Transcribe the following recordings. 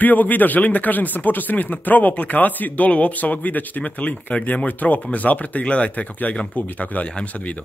Prije ovog videa želim da kažem da sam počeo snimati na Trovo aplikaciji, dole u opisu ovog videa ćete imati link gdje je moj Trovo pa me zaprete i gledajte kako ja igram PUBG i tako dalje. Hajmo sad video.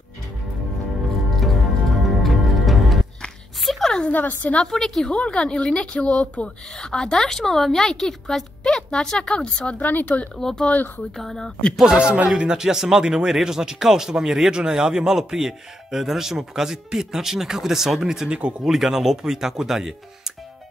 Siguran sam da vas se napu neki huligan ili neki lopov. A danas ćemo vam ja i Kik pokazati pet načina kako da se odbranite od lopova ili huligana. I pozdrav svima ljudi, znači ja sam Maldin ovo je Ređo, znači kao što vam je Ređo najavio malo prije, e, danas ćemo pokazati pet načina kako da se odbranite od nekog huligana, lopova i tako dalje.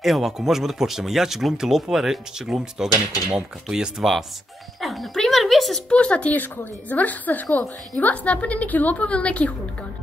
Evo ovako, možemo da počnemo. Ja ću glumiti lopova, Ređo će glumiti toga nekog momka, to jest vas. Evo, na primjer, vi se spustate iz škole, završite školu i vas napadne neki lopov ili neki huligan.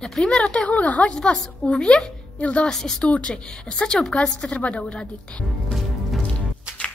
Na primjer, a taj huligan hoće da vas ubije ili da vas istuče. E sad ćemo pokazati što treba da uradite.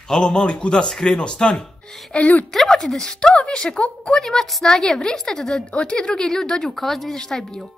Halo mali, kuda si krenuo, stani! E ljudi, trebate da što više, koliko god imate snage, vristajte da od ti drugi ljudi dođu u kao da vide šta je bilo.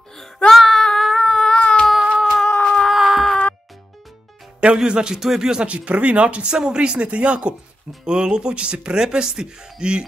Evo ljudi, znači to je bio znači prvi način, samo vrisnete jako, e, lopov će se prepesti i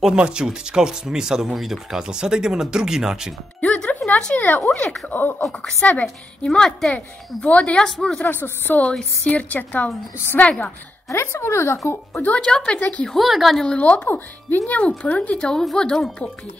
odmah će utići, kao što smo mi sad u ovom videu prikazali. Sada idemo na drugi način. Ljudi, drugi način je da uvijek oko sebe imate vode, ja sam unutra su soli, sirćeta, svega. Recimo ljudi, ako dođe opet neki huligan ili lopov, vi njemu ponudite ovu vodu, on popije.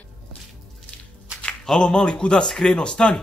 Halo mali, kuda si krenuo, stani!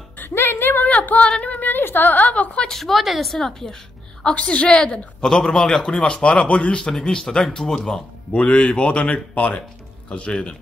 Ne, nemam ja para, nemam ja ništa, evo hoćeš vode da se napiješ. Ako si žedan. Pa dobro mali, ako nemaš para, bolje ništa nek ništa, daj mi tu vodu vam. Bolje i voda nek pare, kad žeden.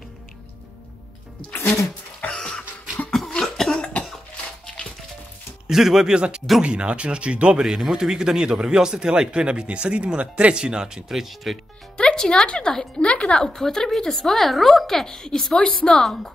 Ljudi, ovo je bio znači drugi način, znači dobar je, nemojte vi da nije dobar, vi ostavite like, to je najbitnije. Sad idemo na treći način, treći, treći. Treći način da nekada upotrebite svoje ruke i svoju snagu.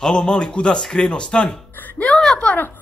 Halo mali, kuda si krenuo, stani! Nemam ja para,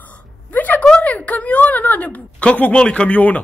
vidite gore kamiona na nebu. Kakvog mali kamiona?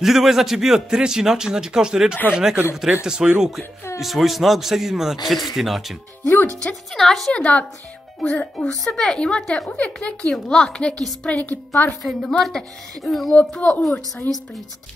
Ljudi, ovo je znači bio treći način, znači kao što reč kaže, nekad upotrebite svoje ruke i svoju snagu, sad idemo na četvrti način. Ljudi, četvrti način je da u, u sebe imate uvijek neki lak, neki sprej, neki parfem, da morate e, lopova u oči sa njim spricati.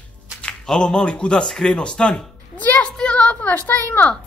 Halo mali, kuda si krenuo, stani! Gdje ste lopove, šta ima?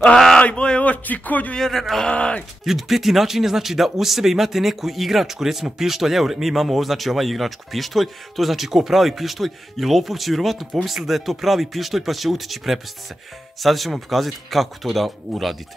Aj, moje oči, konju jedan, aj! Ljudi, peti način je znači da u sebe imate neku igračku, recimo pištolj, evo, mi imamo ovo, znači ovaj igračku pištolj, to znači ko pravi pištolj i lopov će vjerovatno pomisliti da je to pravi pištolj pa će utići i prepasti se. Sada ćemo vam pokazati kako to da uradite.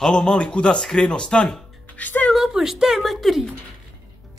Halo mali, kuda si krenuo, stani! Šta je lopove, šta je materi?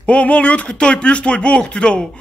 O, mali, otkud taj pištolj, Bog ti dao?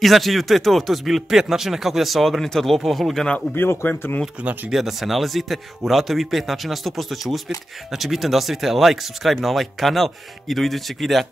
I znači, ljudi, to to, su bili pet načina kako da se odbranite od lopova huligana u bilo kojem trenutku, znači gdje da se nalazite. Uradite vi pet načina, 100% će uspjeti. Znači, bitno je da ostavite like, subscribe na ovaj kanal i do idućeg videa.